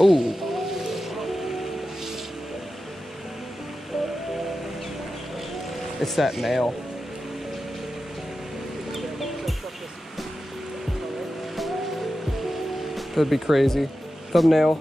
Ooh. It's that male. That'd be crazy. Thumbnail.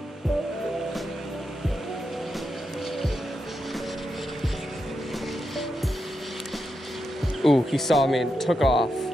Ooh, he saw me and took off.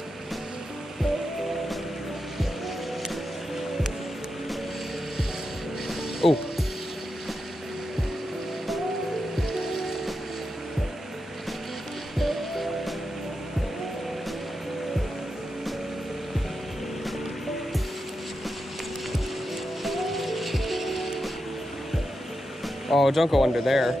Oh, don't go under there.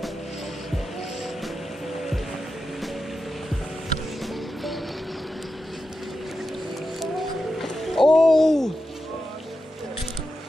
Oh!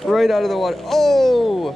Right out of the water. Oh!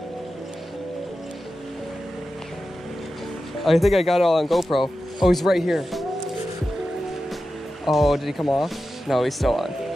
I think I got it all on GoPro. Oh, he's right here. Oh, did he come off? No, he's still on.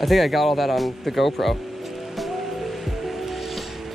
I think I got all that on the GoPro.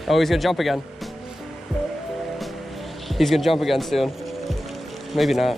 Oh, he's gonna jump again. He's gonna jump again soon. Maybe not.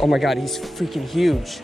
Oh my god, he's freaking huge.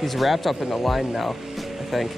He's wrapped up in the line now, I think.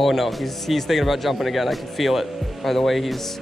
Oh no, he's he's thinking about jumping again. I can feel it by the way he's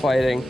fighting.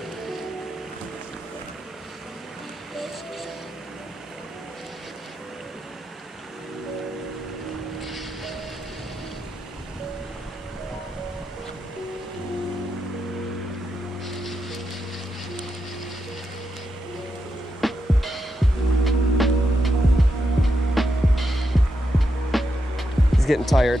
Getting tired.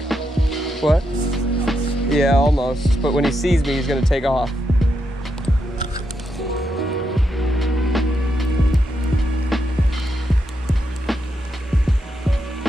What? Yeah, almost. But when he sees me, he's gonna take off.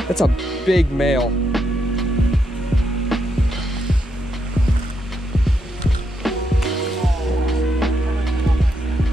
That's a big male.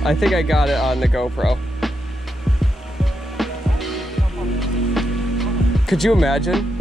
I think I got it on the GoPro. Could you imagine?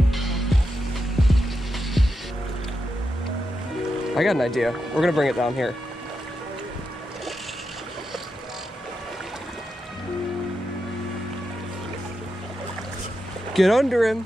I got an idea. We're gonna bring it down here. Get under him.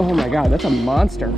Oh my god, that's a monster.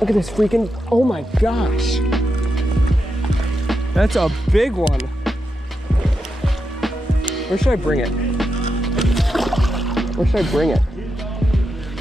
Look at this freaking, oh my gosh. That's a big one. Where should I bring it? Where should I bring it?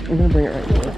I'm gonna bring it right here.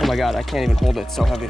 Oh my god, I can't even hold it, it's so heavy.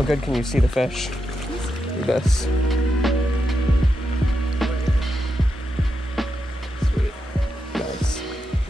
How good can you see the fish? Look this. Sweet. Nice.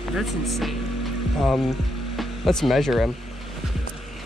That's insane. Um, let's measure him.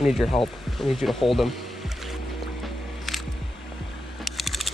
I need your help. I need you to hold him.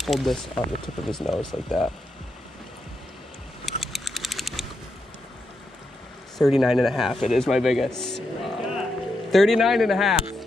Hold this on the tip of his nose like that. 39 and a half. It is my biggest. 39 and a half.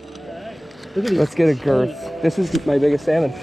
Look at these. Let's get a girth. This is my biggest salmon.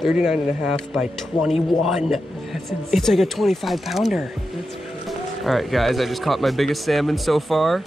39 and a half by 21. That's insane. It's like a 25 pounder. That's crazy. All right, guys, I just caught my biggest salmon so far.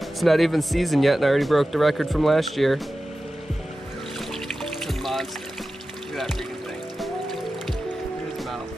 It's not even seasoned yet, and I already broke the record from last year. It's a monster. Look at that freaking thing. Look at his mouth.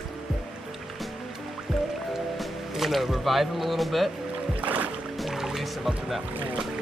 I'm gonna revive him a little bit and release him up in that pool.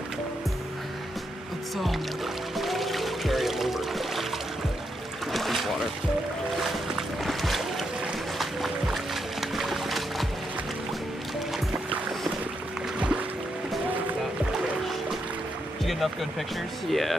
So Carry him over. This water. Did you get enough good pictures? Yeah,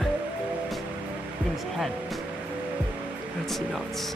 Look at his head. that's nuts.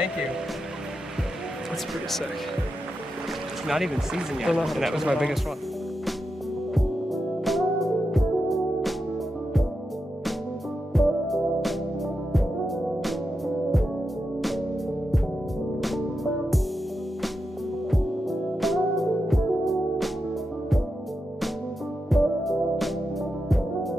Thank you. That's pretty sick. It's not even seasoned yet. Don't know how to And that was my biggest one.